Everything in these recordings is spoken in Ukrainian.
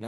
Ми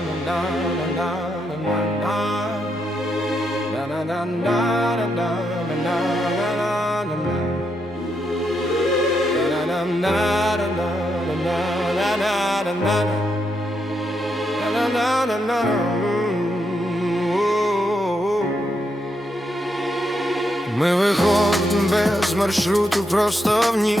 виходимо без маршруту просто в ніч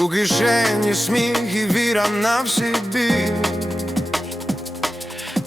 у кишені сміх і віра на всі біч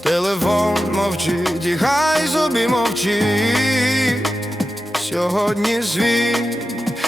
Телефон мовчить, і хай собі мовчить. Сьогодні світ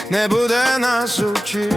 не буде нас учить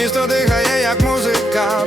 Місто дихає, як музика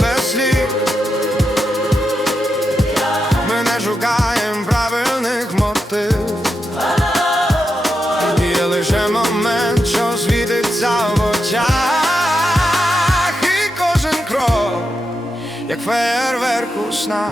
як фейерверк у снах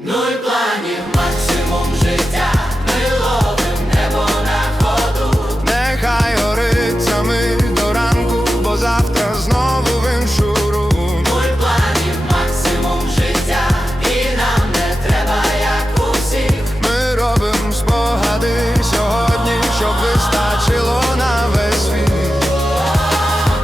Нуль планів, максимум життя, ми ловим небо на ходу. Нехай гориться ми до ранку, бо завтра знову в іншу руку Нуль планів, максимум життя, і нам не треба, як усіх. Ми робимо спогади сьогодні, щоб вистачило на весь світ.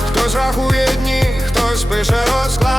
Хтось рахує дні, хтось пише розклад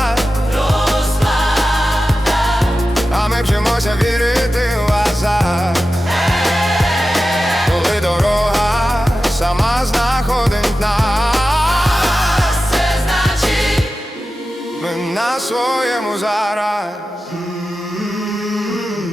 своєму зараз.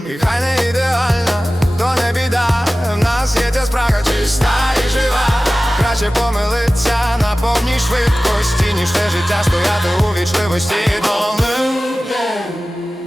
І хай не ідеальна, то не біда. В нас є ця спрага чиста і жива. Краще помилиться на повній швидкості Ніж те життя стояти у вічливості. Долин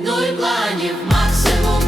нуль планів, максимум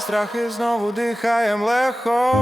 Погасли страхи, знову дихаєм легко.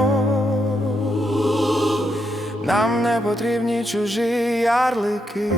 Нам не потрібні чужі ярлики.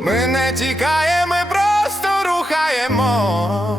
Ми не тікаємо, ми просто рухаємо.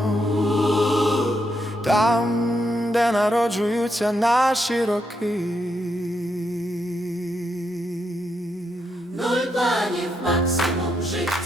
Там, де народжуються наші роки. Нуль планів, максимум наші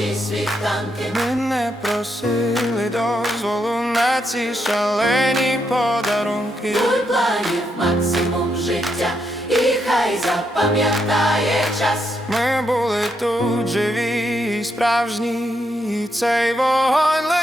ночі, світанки. Ми не просили дозволу на ці шалені подарунки. Нуль планів, максимум життя, і хай запам'ятає час. Ми були тут живі, і справжні, і цей вогонь